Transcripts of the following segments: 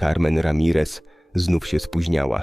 Carmen Ramirez znów się spóźniała.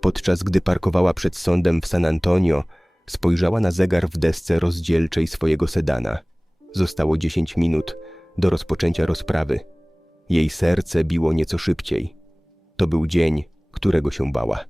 Podczas gdy parkowała przed sądem w San Antonio, spojrzała na zegar w desce rozdzielczej swojego sedana. Zostało 10 minut do rozpoczęcia rozprawy. Jej serce biło nieco szybciej. To był dzień, którego się bała.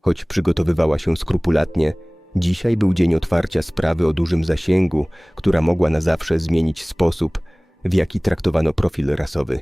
Choć przygotowywała się skrupulatnie, dzisiaj był dzień otwarcia sprawy o dużym zasięgu, która mogła na zawsze zmienić sposób, w jaki traktowano profil rasowy.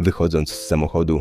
Wychodząc z samochodu,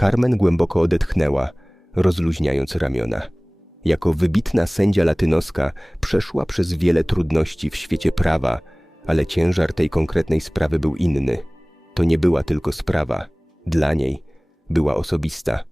Carmen głęboko odetchnęła, rozluźniając ramiona. Jako wybitna sędzia latynoska przeszła przez wiele trudności w świecie prawa, ale ciężar tej konkretnej sprawy był inny. To nie była tylko sprawa. Dla niej była osobista.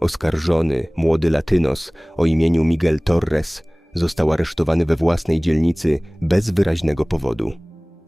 Oskarżony, młody latynos o imieniu Miguel Torres został aresztowany we własnej dzielnicy bez wyraźnego powodu.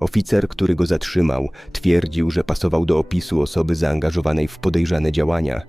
Oficer, który go zatrzymał, twierdził, że pasował do opisu osoby zaangażowanej w podejrzane działania.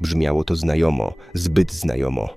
Brzmiało to znajomo, zbyt znajomo.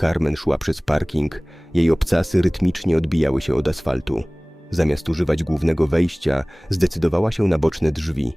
Carmen szła przez parking, jej obcasy rytmicznie odbijały się od asfaltu. Zamiast używać głównego wejścia, zdecydowała się na boczne drzwi.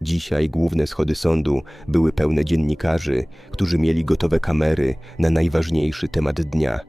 Dzisiaj główne schody sądu były pełne dziennikarzy, którzy mieli gotowe kamery na najważniejszy temat dnia.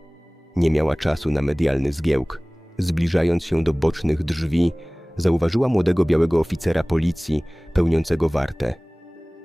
Nie miała czasu na medialny zgiełk. Zbliżając się do bocznych drzwi, zauważyła młodego białego oficera policji pełniącego wartę.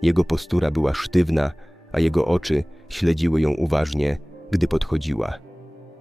Jego postura była sztywna, a jego oczy śledziły ją uważnie, gdy podchodziła.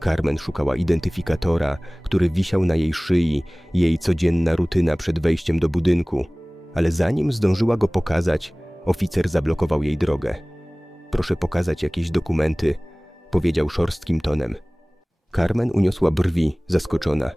Carmen szukała identyfikatora, który wisiał na jej szyi, jej codzienna rutyna przed wejściem do budynku, ale zanim zdążyła go pokazać, oficer zablokował jej drogę. Proszę pokazać jakieś dokumenty, powiedział szorstkim tonem. Carmen uniosła brwi, zaskoczona.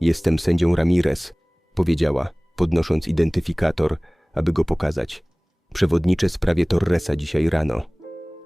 Jestem sędzią Ramirez, powiedziała, podnosząc identyfikator, aby go pokazać. Przewodniczę sprawie Torresa dzisiaj rano.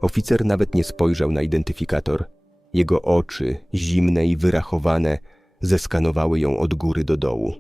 Oficer nawet nie spojrzał na identyfikator. Jego oczy, zimne i wyrachowane, zeskanowały ją od góry do dołu.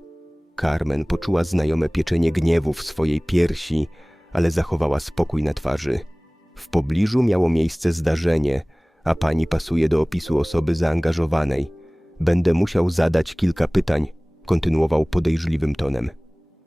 Carmen poczuła znajome pieczenie gniewu w swojej piersi, ale zachowała spokój na twarzy. W pobliżu miało miejsce zdarzenie, a pani pasuje do opisu osoby zaangażowanej. Będę musiał zadać kilka pytań, kontynuował podejrzliwym tonem.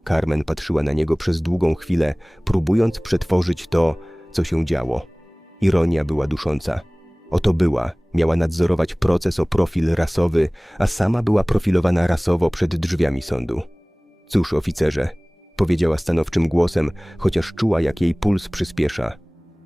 Carmen patrzyła na niego przez długą chwilę, próbując przetworzyć to, co się działo. Ironia była dusząca. Oto była, miała nadzorować proces o profil rasowy, a sama była profilowana rasowo przed drzwiami sądu. Cóż, oficerze, powiedziała stanowczym głosem, chociaż czuła, jak jej puls przyspiesza.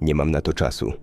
Nie mam na to czasu.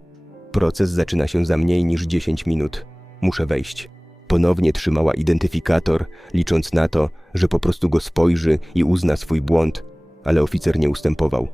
Proces zaczyna się za mniej niż 10 minut. Muszę wejść. Ponownie trzymała identyfikator, licząc na to, że po prostu go spojrzy i uzna swój błąd, ale oficer nie ustępował.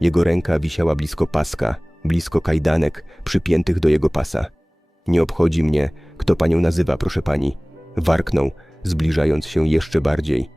Jego ręka wisiała blisko paska, blisko kajdanek przypiętych do jego pasa. Nie obchodzi mnie, kto panią nazywa, proszę pani. Warknął, zbliżając się jeszcze bardziej.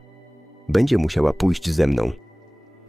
Będzie musiała pójść ze mną.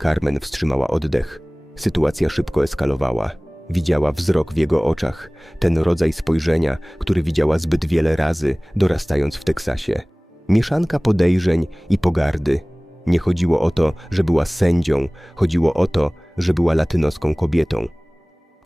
Carmen wstrzymała oddech. Sytuacja szybko eskalowała. Widziała wzrok w jego oczach, ten rodzaj spojrzenia, który widziała zbyt wiele razy, dorastając w Teksasie. Mieszanka podejrzeń i pogardy. Nie chodziło o to, że była sędzią, chodziło o to, że była latynoską kobietą.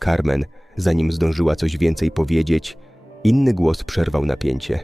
Carmen, zanim zdążyła coś więcej powiedzieć, inny głos przerwał napięcie.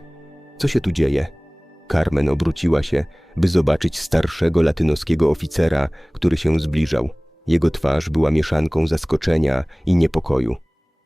Co się tu dzieje? Carmen obróciła się, by zobaczyć starszego latynoskiego oficera, który się zbliżał. Jego twarz była mieszanką zaskoczenia i niepokoju.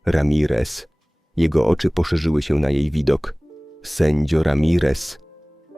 Ramirez. Jego oczy poszerzyły się na jej widok. Sędzio Ramirez.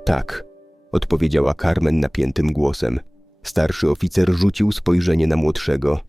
Tak, odpowiedziała Carmen napiętym głosem. Starszy oficer rzucił spojrzenie na młodszego.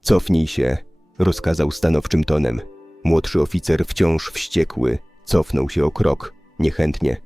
Cofnij się, rozkazał stanowczym tonem. Młodszy oficer wciąż wściekły, cofnął się o krok, niechętnie.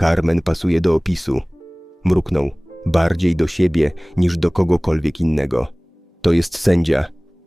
Carmen pasuje do opisu. Mruknął, bardziej do siebie niż do kogokolwiek innego. To jest sędzia,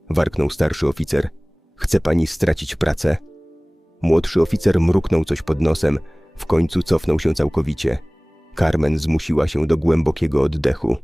warknął starszy oficer. Chce pani stracić pracę? Młodszy oficer mruknął coś pod nosem, w końcu cofnął się całkowicie. Carmen zmusiła się do głębokiego oddechu.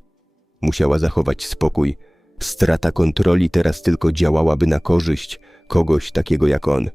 Musiała zachować spokój. Strata kontroli teraz tylko działałaby na korzyść kogoś takiego jak on.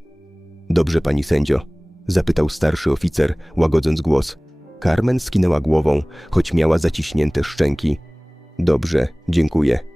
Dobrze, pani sędzio, zapytał starszy oficer, łagodząc głos. Carmen skinęła głową, choć miała zaciśnięte szczęki. Dobrze, dziękuję.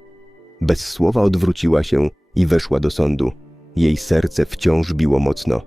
Bez słowa odwróciła się i weszła do sądu. Jej serce wciąż biło mocno.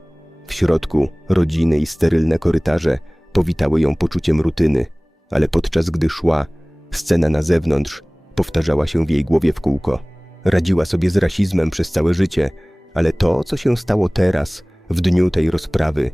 W środku rodziny i sterylne korytarze powitały ją poczuciem rutyny, ale podczas gdy szła, scena na zewnątrz powtarzała się w jej głowie w kółko. Radziła sobie z rasizmem przez całe życie, ale to, co się stało teraz, w dniu tej rozprawy,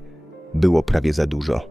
było prawie za dużo.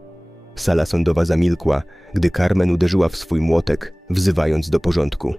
Sala sądowa zamilkła, gdy Carmen uderzyła w swój młotek, wzywając do porządku.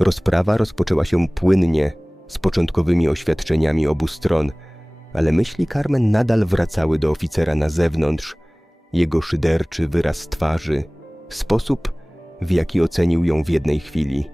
Rozprawa rozpoczęła się płynnie, z początkowymi oświadczeniami obu stron, ale myśli Carmen nadal wracały do oficera na zewnątrz, jego szyderczy wyraz twarzy, sposób, w jaki ocenił ją w jednej chwili.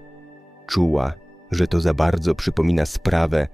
Czuła, że to za bardzo przypomina sprawę,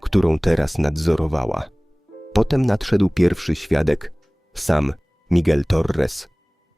którą teraz nadzorowała. Potem nadszedł pierwszy świadek, sam Miguel Torres.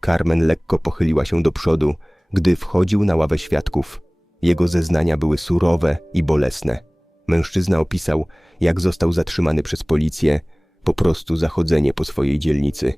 Carmen lekko pochyliła się do przodu, gdy wchodził na ławę świadków. Jego zeznania były surowe i bolesne. Mężczyzna opisał, jak został zatrzymany przez policję, po prostu zachodzenie po swojej dzielnicy.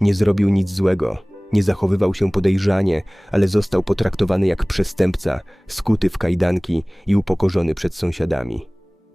Nie zrobił nic złego, nie zachowywał się podejrzanie, ale został potraktowany jak przestępca, skuty w kajdanki i upokorzony przed sąsiadami.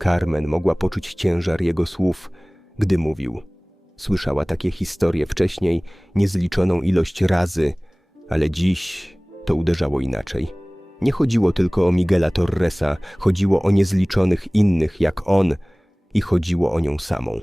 Carmen mogła poczuć ciężar jego słów, gdy mówił. Słyszała takie historie wcześniej, niezliczoną ilość razy, ale dziś to uderzało inaczej. Nie chodziło tylko o Miguela Torresa, chodziło o niezliczonych innych jak on i chodziło o nią samą.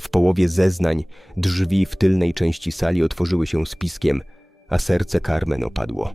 W połowie zeznań drzwi w tylnej części sali otworzyły się z piskiem, a serce Carmen opadło.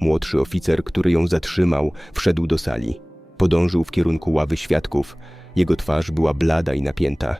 Młodszy oficer, który ją zatrzymał, wszedł do sali. Podążył w kierunku ławy świadków. Jego twarz była blada i napięta.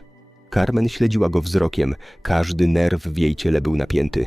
Carmen śledziła go wzrokiem, każdy nerw w jej ciele był napięty.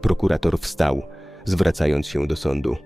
Prokurator wstał, zwracając się do sądu.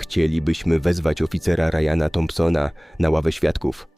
Chcielibyśmy wezwać oficera Ryana Thompsona na ławę świadków.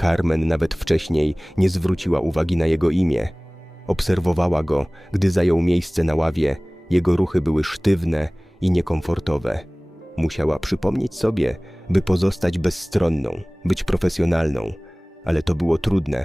Carmen nawet wcześniej nie zwróciła uwagi na jego imię. Obserwowała go, gdy zajął miejsce na ławie. Jego ruchy były sztywne i niekomfortowe. Musiała przypomnieć sobie, by pozostać bezstronną, być profesjonalną, ale to było trudne.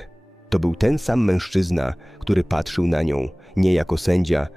To był ten sam mężczyzna, który patrzył na nią nie jako sędzia,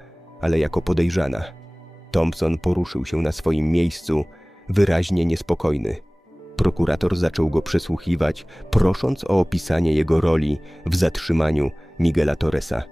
ale jako podejrzana. Thompson poruszył się na swoim miejscu, wyraźnie niespokojny. Prokurator zaczął go przesłuchiwać, prosząc o opisanie jego roli w zatrzymaniu Miguela Torresa.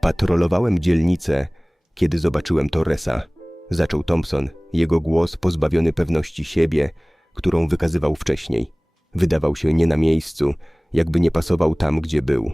Patrolowałem dzielnicę, kiedy zobaczyłem Torresa. Zaczął Thompson, jego głos pozbawiony pewności siebie, którą wykazywał wcześniej. Wydawał się nie na miejscu, jakby nie pasował tam, gdzie był.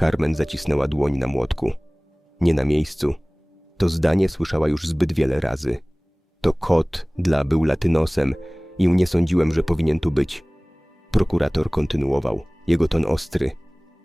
Carmen zacisnęła dłoń na młotku. Nie na miejscu. To zdanie słyszała już zbyt wiele razy. To kot dla był latynosem i nie sądziłem, że powinien tu być. Prokurator kontynuował, jego ton ostry.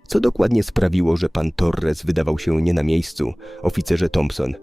Co dokładnie sprawiło, że pan Torres wydawał się nie na miejscu, oficerze Thompson?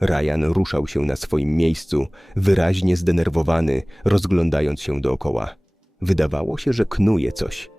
Ryan ruszał się na swoim miejscu, wyraźnie zdenerwowany, rozglądając się dookoła. Wydawało się, że knuje coś.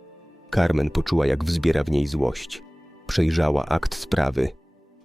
Carmen poczuła, jak wzbiera w niej złość. Przejrzała akt sprawy.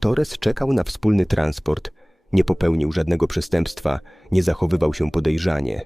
Torres czekał na wspólny transport. Nie popełnił żadnego przestępstwa, nie zachowywał się podejrzanie.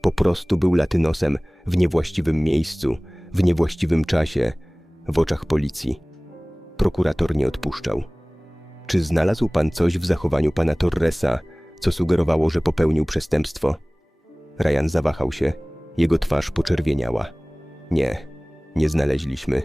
Po prostu był latynosem w niewłaściwym miejscu, w niewłaściwym czasie, w oczach policji. Prokurator nie odpuszczał. Czy znalazł pan coś w zachowaniu pana Torresa, co sugerowało, że popełnił przestępstwo? Ryan zawahał się. Jego twarz poczerwieniała. Nie, nie znaleźliśmy.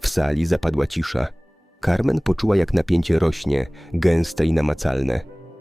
W sali zapadła cisza. Carmen poczuła, jak napięcie rośnie, gęste i namacalne.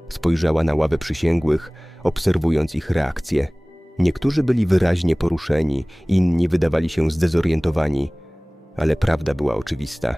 Spojrzała na ławę przysięgłych, obserwując ich reakcje. Niektórzy byli wyraźnie poruszeni, inni wydawali się zdezorientowani, ale prawda była oczywista.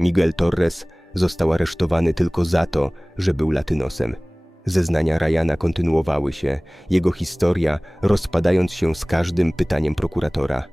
Miguel Torres został aresztowany tylko za to, że był latynosem. Zeznania Ryana kontynuowały się, jego historia rozpadając się z każdym pytaniem prokuratora.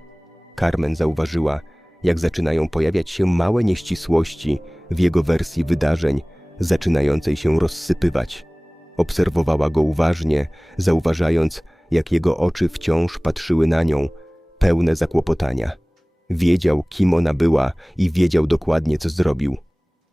Carmen zauważyła, jak zaczynają pojawiać się małe nieścisłości w jego wersji wydarzeń, zaczynającej się rozsypywać. Obserwowała go uważnie, zauważając, jak jego oczy wciąż patrzyły na nią, pełne zakłopotania. Wiedział, kim ona była i wiedział dokładnie, co zrobił.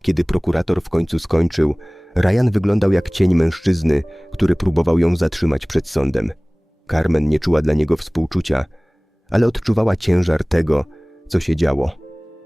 Kiedy prokurator w końcu skończył, Ryan wyglądał jak cień mężczyzny, który próbował ją zatrzymać przed sądem. Carmen nie czuła dla niego współczucia, ale odczuwała ciężar tego, co się działo.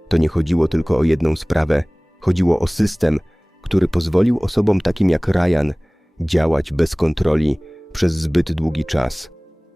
To nie chodziło tylko o jedną sprawę, chodziło o system, który pozwolił osobom takim jak Ryan działać bez kontroli przez zbyt długi czas.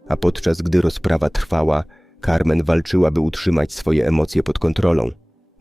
A podczas gdy rozprawa trwała, Carmen walczyła, by utrzymać swoje emocje pod kontrolą.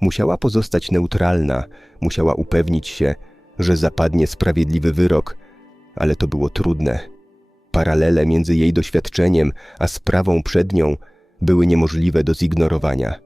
Musiała pozostać neutralna, musiała upewnić się, że zapadnie sprawiedliwy wyrok, ale to było trudne. Paralele między jej doświadczeniem a sprawą przed nią były niemożliwe do zignorowania.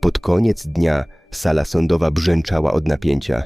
Pod koniec dnia sala sądowa brzęczała od napięcia.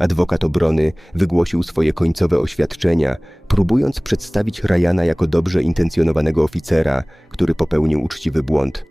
Adwokat obrony wygłosił swoje końcowe oświadczenia, próbując przedstawić Ryana jako dobrze intencjonowanego oficera, który popełnił uczciwy błąd.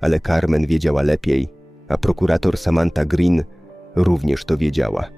Ale Carmen wiedziała lepiej, a prokurator Samantha Green również to wiedziała.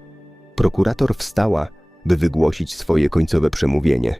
Prokurator wstała, by wygłosić swoje końcowe przemówienie.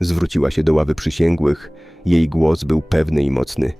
Zwróciła się do ławy przysięgłych, jej głos był pewny i mocny.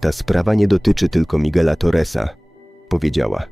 Ta sprawa nie dotyczy tylko Miguela Torresa, powiedziała.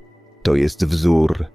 To jest wzór,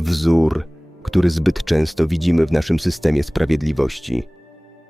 wzór, który zbyt często widzimy w naszym systemie sprawiedliwości.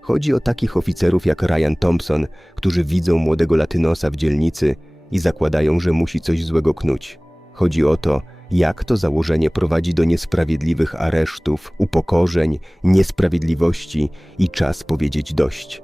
Chodzi o takich oficerów jak Ryan Thompson, którzy widzą młodego latynosa w dzielnicy i zakładają, że musi coś złego knuć. Chodzi o to, jak to założenie prowadzi do niesprawiedliwych aresztów, upokorzeń, niesprawiedliwości i czas powiedzieć dość.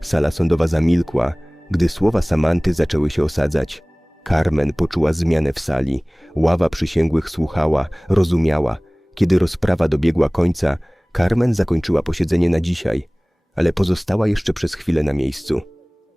Sala sądowa zamilkła, gdy słowa Samanty zaczęły się osadzać. Carmen poczuła zmianę w sali, ława przysięgłych słuchała, rozumiała. Kiedy rozprawa dobiegła końca, Carmen zakończyła posiedzenie na dzisiaj, ale pozostała jeszcze przez chwilę na miejscu.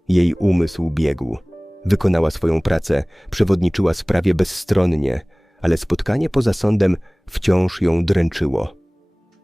Jej umysł biegł. Wykonała swoją pracę, przewodniczyła sprawie bezstronnie, ale spotkanie poza sądem wciąż ją dręczyło.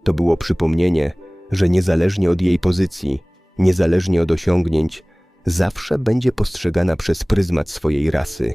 To było przypomnienie, że niezależnie od jej pozycji, niezależnie od osiągnięć, zawsze będzie postrzegana przez pryzmat swojej rasy.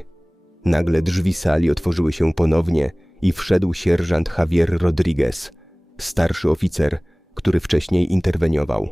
Nagle drzwi sali otworzyły się ponownie i wszedł sierżant Javier Rodriguez, starszy oficer, który wcześniej interweniował.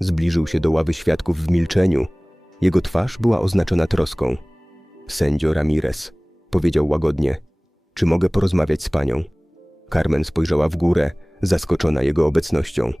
Zbliżył się do ławy świadków w milczeniu. Jego twarz była oznaczona troską. Sędzio Ramirez, powiedział łagodnie, czy mogę porozmawiać z panią? Carmen spojrzała w górę, zaskoczona jego obecnością.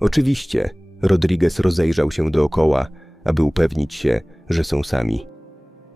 Oczywiście, Rodriguez rozejrzał się dookoła, aby upewnić się, że są sami.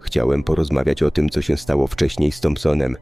Chciałem porozmawiać o tym, co się stało wcześniej z Thompsonem.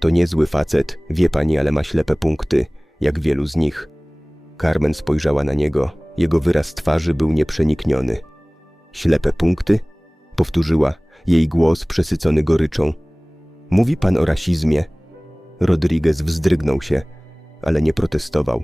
To niezły facet, wie pani, ale ma ślepe punkty, jak wielu z nich. Carmen spojrzała na niego. Jego wyraz twarzy był nieprzenikniony. Ślepe punkty? Powtórzyła, jej głos przesycony goryczą. Mówi pan o rasizmie? Rodriguez wzdrygnął się, ale nie protestował.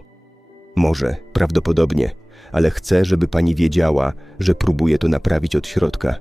Może, prawdopodobnie, ale chcę, żeby pani wiedziała, że próbuję to naprawić od środka.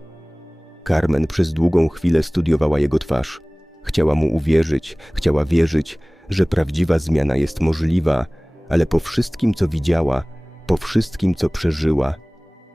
Carmen przez długą chwilę studiowała jego twarz. Chciała mu uwierzyć, chciała wierzyć, że prawdziwa zmiana jest możliwa, ale po wszystkim, co widziała, po wszystkim, co przeżyła,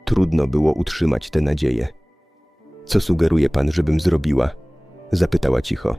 trudno było utrzymać tę nadzieję. Co sugeruje pan, żebym zrobiła? Zapytała cicho.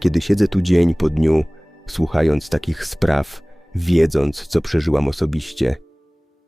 Kiedy siedzę tu dzień po dniu, słuchając takich spraw, wiedząc, co przeżyłam osobiście.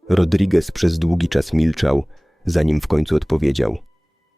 Rodriguez przez długi czas milczał, zanim w końcu odpowiedział.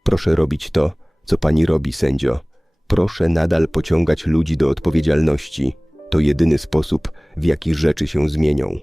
Proszę robić to, co pani robi, sędzio. Proszę nadal pociągać ludzi do odpowiedzialności. To jedyny sposób, w jaki rzeczy się zmienią.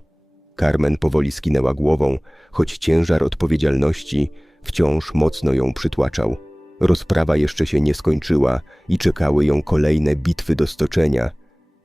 Carmen powoli skinęła głową, choć ciężar odpowiedzialności wciąż mocno ją przytłaczał. Rozprawa jeszcze się nie skończyła i czekały ją kolejne bitwy do stoczenia,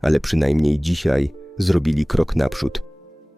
ale przynajmniej dzisiaj zrobili krok naprzód.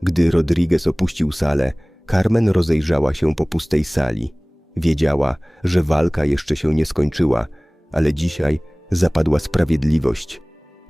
Gdy Rodriguez opuścił salę, Carmen rozejrzała się po pustej sali. Wiedziała, że walka jeszcze się nie skończyła, ale dzisiaj zapadła sprawiedliwość.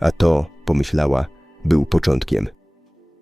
A to, pomyślała, był początkiem.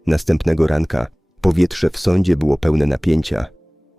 Następnego ranka powietrze w sądzie było pełne napięcia.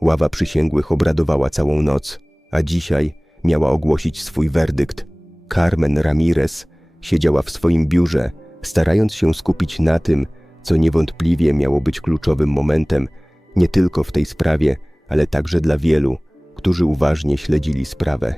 Ława przysięgłych obradowała całą noc, a dzisiaj miała ogłosić swój werdykt. Carmen Ramirez siedziała w swoim biurze, starając się skupić na tym, co niewątpliwie miało być kluczowym momentem nie tylko w tej sprawie, ale także dla wielu, którzy uważnie śledzili sprawę.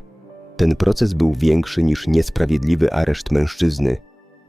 Ten proces był większy niż niesprawiedliwy areszt mężczyzny.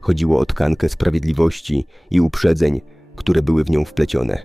Chodziło o tkankę sprawiedliwości i uprzedzeń, które były w nią wplecione.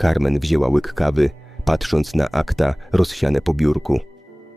Carmen wzięła łyk kawy, patrząc na akta rozsiane po biurku.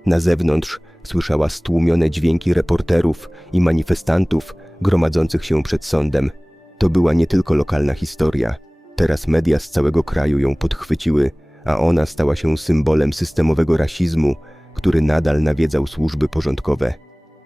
Na zewnątrz słyszała stłumione dźwięki reporterów i manifestantów gromadzących się przed sądem. To była nie tylko lokalna historia. Teraz media z całego kraju ją podchwyciły, a ona stała się symbolem systemowego rasizmu, który nadal nawiedzał służby porządkowe.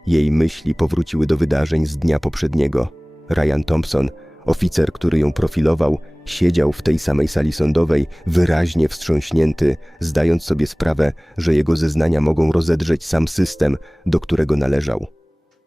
Jej myśli powróciły do wydarzeń z dnia poprzedniego. Ryan Thompson, oficer, który ją profilował, siedział w tej samej sali sądowej, wyraźnie wstrząśnięty, zdając sobie sprawę, że jego zeznania mogą rozedrzeć sam system, do którego należał.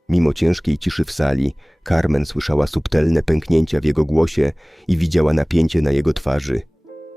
Mimo ciężkiej ciszy w sali, Carmen słyszała subtelne pęknięcia w jego głosie i widziała napięcie na jego twarzy.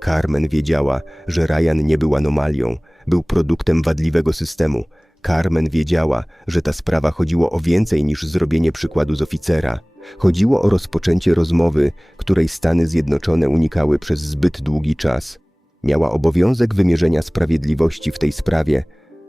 Carmen wiedziała, że Ryan nie był anomalią, był produktem wadliwego systemu. Carmen wiedziała, że ta sprawa chodziło o więcej niż zrobienie przykładu z oficera. Chodziło o rozpoczęcie rozmowy, której Stany Zjednoczone unikały przez zbyt długi czas. Miała obowiązek wymierzenia sprawiedliwości w tej sprawie,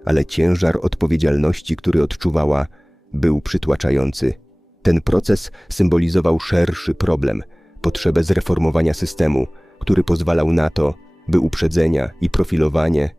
ale ciężar odpowiedzialności, który odczuwała, był przytłaczający. Ten proces symbolizował szerszy problem potrzebę zreformowania systemu, który pozwalał na to, by uprzedzenia i profilowanie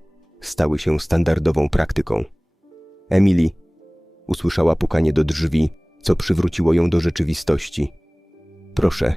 stały się standardową praktyką. Emily usłyszała pukanie do drzwi, co przywróciło ją do rzeczywistości. Proszę,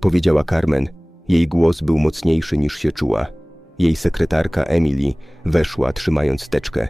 powiedziała Carmen. Jej głos był mocniejszy niż się czuła. Jej sekretarka Emily weszła, trzymając teczkę.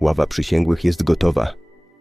Ława przysięgłych jest gotowa,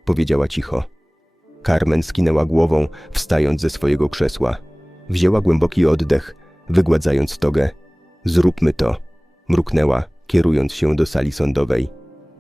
powiedziała cicho. Carmen skinęła głową, wstając ze swojego krzesła. Wzięła głęboki oddech, wygładzając togę. Zróbmy to, mruknęła, kierując się do sali sądowej.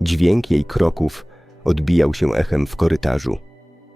Dźwięk jej kroków odbijał się echem w korytarzu.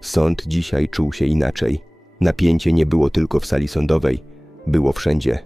Sąd dzisiaj czuł się inaczej. Napięcie nie było tylko w sali sądowej, było wszędzie.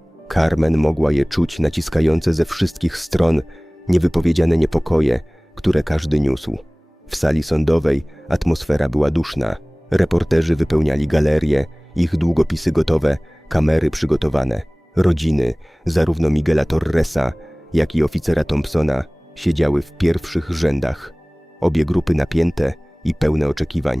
Carmen mogła je czuć naciskające ze wszystkich stron niewypowiedziane niepokoje, które każdy niósł. W sali sądowej atmosfera była duszna. Reporterzy wypełniali galerie, ich długopisy gotowe, kamery przygotowane. Rodziny, zarówno Miguela Torresa, jak i oficera Thompsona, siedziały w pierwszych rzędach. Obie grupy napięte i pełne oczekiwań.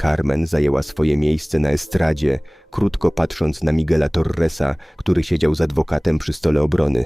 Carmen zajęła swoje miejsce na estradzie, krótko patrząc na Miguela Torresa, który siedział z adwokatem przy stole obrony.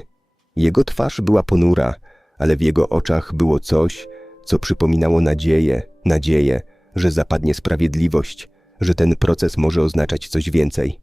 Jego twarz była ponura, ale w jego oczach było coś, co przypominało nadzieję, nadzieję, że zapadnie sprawiedliwość, że ten proces może oznaczać coś więcej.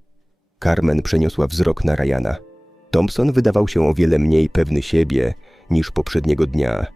Carmen przeniosła wzrok na Ryana. Thompson wydawał się o wiele mniej pewny siebie niż poprzedniego dnia.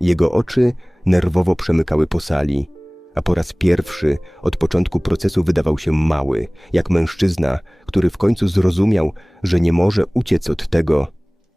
Jego oczy nerwowo przemykały po sali, a po raz pierwszy od początku procesu wydawał się mały, jak mężczyzna, który w końcu zrozumiał, że nie może uciec od tego,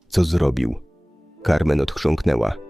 co zrobił. Carmen odchrząknęła.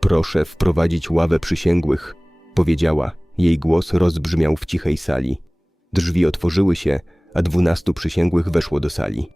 Proszę wprowadzić ławę przysięgłych, powiedziała. Jej głos rozbrzmiał w cichej sali. Drzwi otworzyły się, a dwunastu przysięgłych weszło do sali.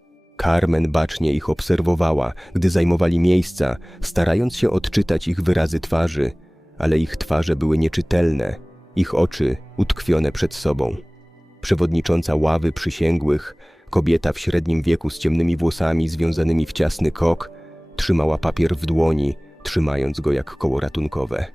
Carmen bacznie ich obserwowała, gdy zajmowali miejsca, starając się odczytać ich wyrazy twarzy, ale ich twarze były nieczytelne, ich oczy utkwione przed sobą. Przewodnicząca ławy przysięgłych, kobieta w średnim wieku z ciemnymi włosami związanymi w ciasny kok, trzymała papier w dłoni, trzymając go jak koło ratunkowe.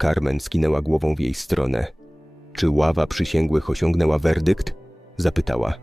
Carmen skinęła głową w jej stronę. Czy ława przysięgłych osiągnęła werdykt? Zapytała.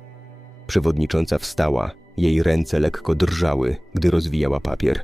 Przewodnicząca wstała, jej ręce lekko drżały, gdy rozwijała papier.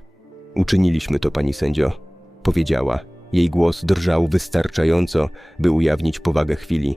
Uczyniliśmy to, pani sędzio, powiedziała. Jej głos drżał wystarczająco, by ujawnić powagę chwili.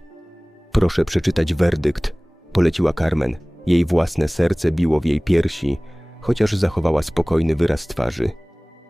Proszę przeczytać werdykt, poleciła Carmen. Jej własne serce biło w jej piersi, chociaż zachowała spokojny wyraz twarzy.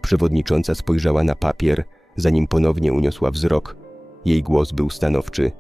Przewodnicząca spojrzała na papier, zanim ponownie uniosła wzrok. Jej głos był stanowczy.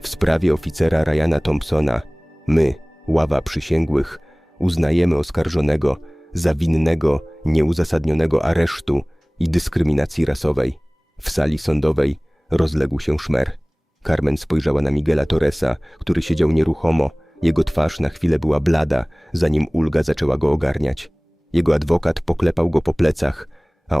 W sprawie oficera Ryana Thompsona, my, ława przysięgłych, uznajemy oskarżonego za winnego nieuzasadnionego aresztu i dyskryminacji rasowej. W sali sądowej rozległ się szmer. Carmen spojrzała na Miguela Torresa, który siedział nieruchomo. Jego twarz na chwilę była blada, zanim ulga zaczęła go ogarniać. Jego adwokat poklepał go po plecach, a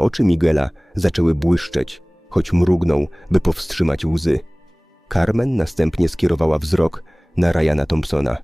oczy Miguela zaczęły błyszczeć, choć mrugnął, by powstrzymać łzy. Carmen następnie skierowała wzrok na Ryana Thompsona.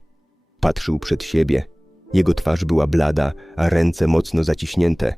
Patrzył przed siebie. Jego twarz była blada, a ręce mocno zaciśnięte.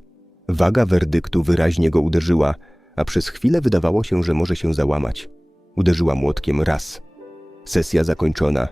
Waga werdyktu wyraźnie go uderzyła, a przez chwilę wydawało się, że może się załamać. Uderzyła młotkiem raz. Sesja zakończona,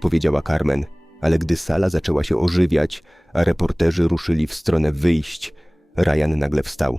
powiedziała Carmen, ale gdy sala zaczęła się ożywiać, a reporterzy ruszyli w stronę wyjść, Ryan nagle wstał.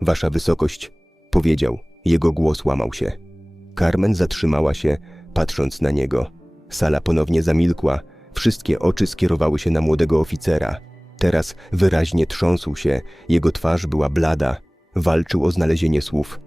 Wasza wysokość, powiedział. Jego głos łamał się. Carmen zatrzymała się, patrząc na niego. Sala ponownie zamilkła. Wszystkie oczy skierowały się na młodego oficera. Teraz wyraźnie trząsł się, jego twarz była blada. Walczył o znalezienie słów.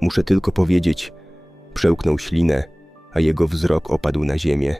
Muszę tylko powiedzieć, przełknął ślinę, a jego wzrok opadł na ziemię.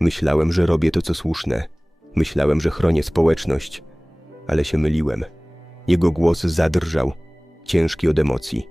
Myślałem, że robię to, co słuszne. Myślałem, że chronię społeczność, ale się myliłem. Jego głos zadrżał, ciężki od emocji.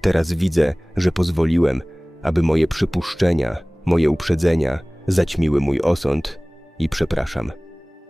Teraz widzę, że pozwoliłem, aby moje przypuszczenia, moje uprzedzenia zaćmiły mój osąd i przepraszam.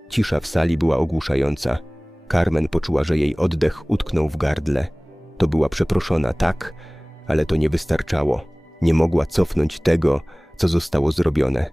Cisza w sali była ogłuszająca. Carmen poczuła, że jej oddech utknął w gardle. To była przeproszona tak, Ale to nie wystarczało. Nie mogła cofnąć tego, co zostało zrobione.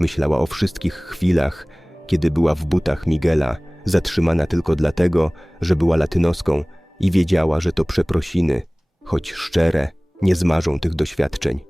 Myślała o wszystkich chwilach, kiedy była w butach Miguela, zatrzymana tylko dlatego, że była latynoską i wiedziała, że to przeprosiny, choć szczere, nie zmarzą tych doświadczeń.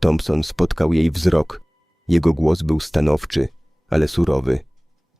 Thompson spotkał jej wzrok. Jego głos był stanowczy, ale surowy.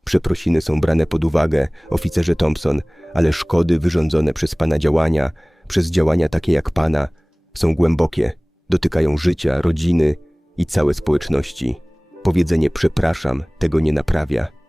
Przeprosiny są brane pod uwagę, oficerze Thompson, ale szkody wyrządzone przez pana działania, przez działania takie jak pana, są głębokie, dotykają życia, rodziny i całe społeczności. Powiedzenie przepraszam tego nie naprawia.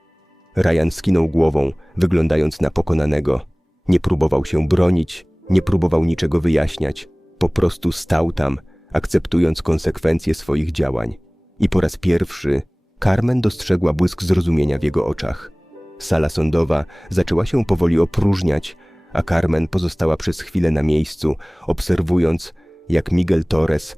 Ryan skinął głową, wyglądając na pokonanego. Nie próbował się bronić, nie próbował niczego wyjaśniać. Po prostu stał tam, akceptując konsekwencje swoich działań. I po raz pierwszy Carmen dostrzegła błysk zrozumienia w jego oczach. Sala sądowa zaczęła się powoli opróżniać, a Carmen pozostała przez chwilę na miejscu, obserwując, jak Miguel Torres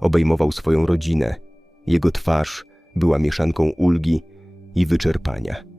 obejmował swoją rodzinę. Jego twarz była mieszanką ulgi i wyczerpania.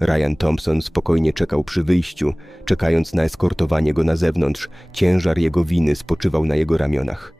Ryan Thompson spokojnie czekał przy wyjściu, czekając na eskortowanie go na zewnątrz. Ciężar jego winy spoczywał na jego ramionach.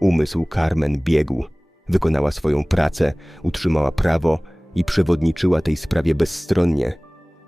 Umysł Carmen biegł. Wykonała swoją pracę, utrzymała prawo i przewodniczyła tej sprawie bezstronnie.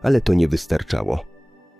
Ale to nie wystarczało.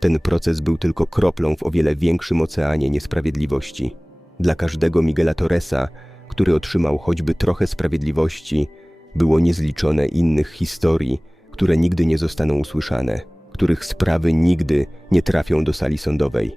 Ten proces był tylko kroplą w o wiele większym oceanie niesprawiedliwości. Dla każdego Miguela Torresa, który otrzymał choćby trochę sprawiedliwości, było niezliczone innych historii, które nigdy nie zostaną usłyszane, których sprawy nigdy nie trafią do sali sądowej.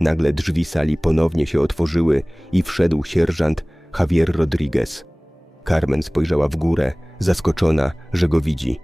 Nagle drzwi sali ponownie się otworzyły i wszedł sierżant Javier Rodriguez. Carmen spojrzała w górę, zaskoczona, że go widzi.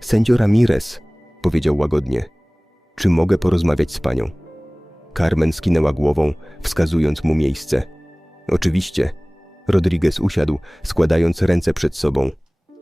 Sędzio Ramirez, powiedział łagodnie. Czy mogę porozmawiać z panią? Carmen skinęła głową, wskazując mu miejsce. Oczywiście. Rodriguez usiadł, składając ręce przed sobą.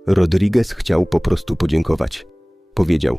Rodriguez chciał po prostu podziękować. Powiedział.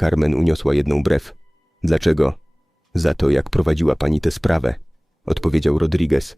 Carmen uniosła jedną brew. Dlaczego? Za to, jak prowadziła pani tę sprawę, odpowiedział Rodriguez.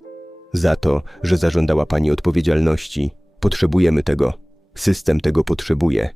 Za to, że zażądała pani odpowiedzialności. Potrzebujemy tego. System tego potrzebuje.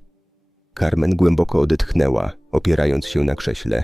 Carmen głęboko odetchnęła, opierając się na krześle.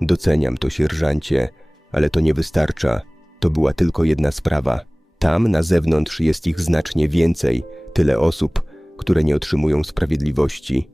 Doceniam to, sierżancie, ale to nie wystarcza. To była tylko jedna sprawa. Tam na zewnątrz jest ich znacznie więcej, tyle osób, które nie otrzymują sprawiedliwości.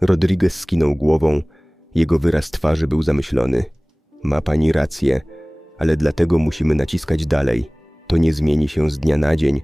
Rodriguez skinął głową, jego wyraz twarzy był zamyślony. Ma pani rację, ale dlatego musimy naciskać dalej. To nie zmieni się z dnia na dzień,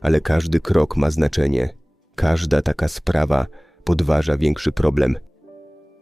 ale każdy krok ma znaczenie. Każda taka sprawa podważa większy problem.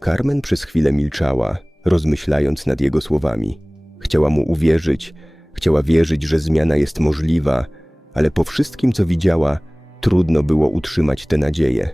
Carmen przez chwilę milczała, rozmyślając nad jego słowami. Chciała mu uwierzyć, chciała wierzyć, że zmiana jest możliwa, ale po wszystkim, co widziała, trudno było utrzymać tę nadzieję.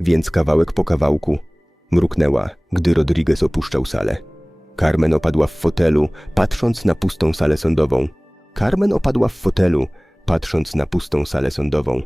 Więc kawałek po kawałku mruknęła, gdy Rodriguez opuszczał salę. Carmen opadła w fotelu, patrząc na pustą salę sądową. Carmen opadła w fotelu, patrząc na pustą salę sądową.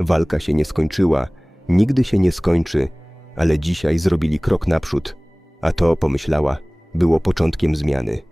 Walka się nie skończyła, nigdy się nie skończy, ale dzisiaj zrobili krok naprzód, a to, pomyślała, było początkiem zmiany.